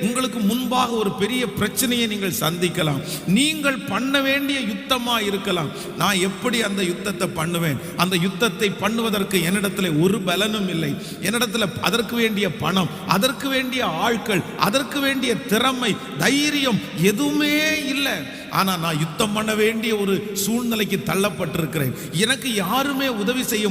un உங்களுக்கு முன்பாக ஒரு பெரிய பிரச்சனையை நீங்கள் சந்திக்கலாம். நீங்கள் பண்ண வேண்டிய யுத்தமா இருக்கலாம். நான் எப்படி அந்த யுத்தத்தை பண்ணுவேன்? அந்த யுத்தத்தை பண்ணுவதற்கு என்னிடத்துல ஒரு பலனும் இல்லை. என்னிடத்துல அதற்கு வேண்டிய பணம் அதற்கு வேண்டிய ஆட்கள் அதற்கு வேண்டிய திறமை தைரியம் எதுவுமே இல்லை. ஆனா நான் யுத்தம் பண்ண வேண்டிய ஒரு சூழ்நிலைக்கு தள்ளப்பட்டிருக்கிறேன். எனக்கு யாருமே உதவி செய்ய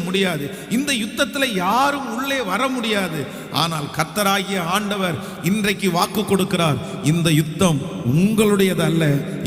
முடியாது. இந்த யுத்தத்தில் யாரும் உள்ளே வர முடியாது. ஆனால் கத்தராகிய ஆண்டவர் இன்றைக்கு வாக்கு கொடு கொடுக்கிறார். இந்த யுத்தம் உங்களுடையது அல்ல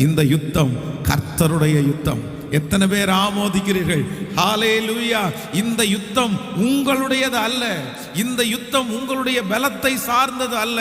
இந்த யுத்தம் கர்த்தருடைய யுத்தம். எத்தனை பேர் ஆமோதிக்கிறீர்கள்? ஹாலே லூயா இந்த யுத்தம் உங்களுடையது அல்ல இந்த யுத்தம் உங்களுடைய பலத்தை சார்ந்தது அல்ல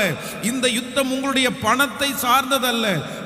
இந்த யுத்தம் உங்களுடைய பணத்தை சார்ந்தது அல்ல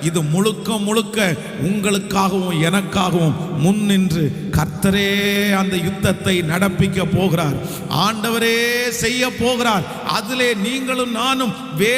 இது முழுக்க முழுக்க உங்களுக்காகவும் எனக்காகவும் முன்னின்று கர்த்தரே அந்த யுத்தத்தை நடப்பிக்க போகிறார். ஆண்டவரே செய்ய போகிறார். அதிலே நீங்களும் நானும் வே